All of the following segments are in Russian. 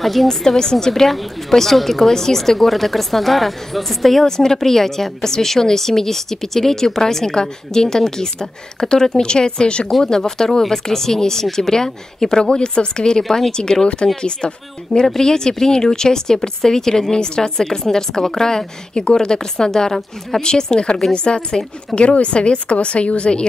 11 сентября в поселке Колосистый города Краснодара состоялось мероприятие, посвященное 75-летию праздника День танкиста, который отмечается ежегодно во второе воскресенье сентября и проводится в сквере памяти героев-танкистов. В мероприятии приняли участие представители администрации Краснодарского края и города Краснодара, общественных организаций, герои Советского Союза и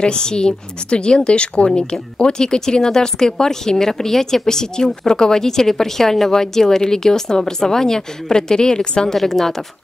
России, студенты и школьники. От Екатеринодарской епархии мероприятие посетил руководитель епархиального отдела религиозного образования протерей Александр Игнатов.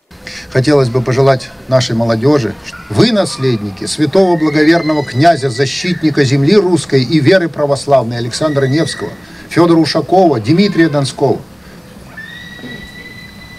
Хотелось бы пожелать нашей молодежи, вы наследники святого благоверного князя, защитника земли русской и веры православной Александра Невского, Федора Ушакова, Дмитрия Донского,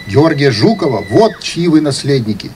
Георгия Жукова, вот чьи вы наследники.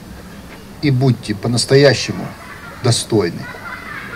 И будьте по-настоящему достойны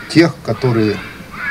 тех, которые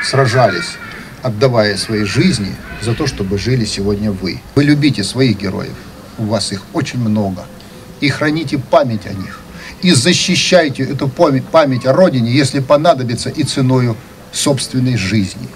сражались, отдавая свои жизни за то, чтобы жили сегодня вы. Вы любите своих героев, у вас их очень много, и храните память о них. И защищайте эту память о Родине, если понадобится, и ценою собственной жизни.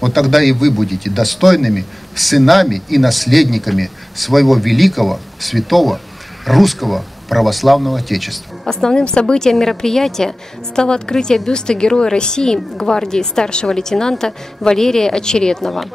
Вот тогда и вы будете достойными сынами и наследниками своего великого, святого, русского православного Отечества. Основным событием мероприятия стало открытие бюста Героя России гвардии старшего лейтенанта Валерия Очеретного.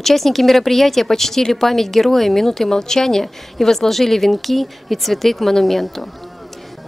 Участники мероприятия почтили память героя минутой молчания и возложили венки и цветы к монументу.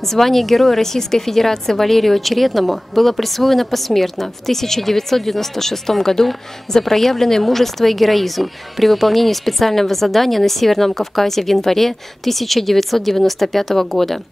Звание Героя Российской Федерации Валерию Очеретному было присвоено посмертно в 1996 году за проявленное мужество и героизм при выполнении специального задания на Северном Кавказе в январе 1995 года.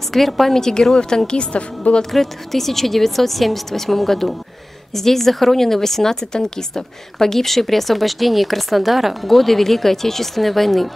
Сквер памяти героев-танкистов был открыт в 1978 году. Здесь захоронены 18 танкистов, погибшие при освобождении Краснодара в годы Великой Отечественной войны,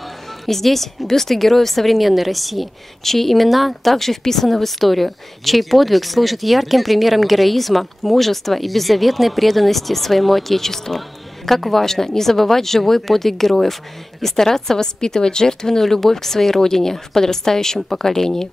и здесь бюсты героев современной России, чьи имена также вписаны в историю, чей подвиг служит ярким примером героизма, мужества и беззаветной преданности своему Отечеству. Как важно не забывать живой подвиг героев и стараться воспитывать жертвенную любовь к своей родине в подрастающем поколении.